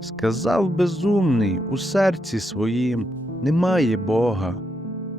сказав безумний у серці своїм немає Бога.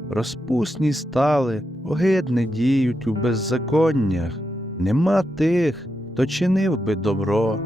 Розпусні стали, огидне діють у беззаконнях, нема тих, хто чинив би добро.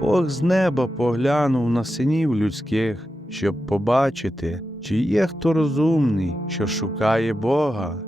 Бог з неба поглянув на синів людських, щоб побачити, чи є хто розумний, що шукає Бога.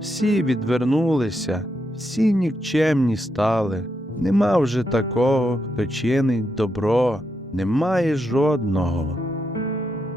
Всі відвернулися, всі нікчемні стали, нема вже такого, хто чинить добро, немає жодного.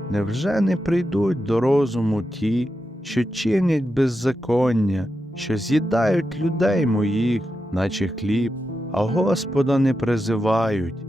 Невже не прийдуть до розуму ті, що чинять беззаконня, що з'їдають людей моїх, наче хліб, а Господа не призивають?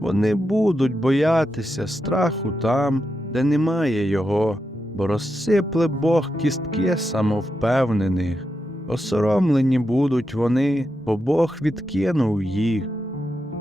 Вони будуть боятися страху там, де немає його, бо розсипле Бог кістки самовпевнених. Осоромлені будуть вони, бо Бог відкинув їх.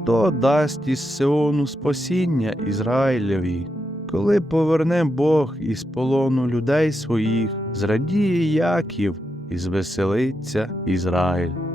Хто дасть із Сеону спасіння Ізраїлеві? Коли поверне Бог із полону людей своїх, зрадіє Яків і звеселиться Ізраїль.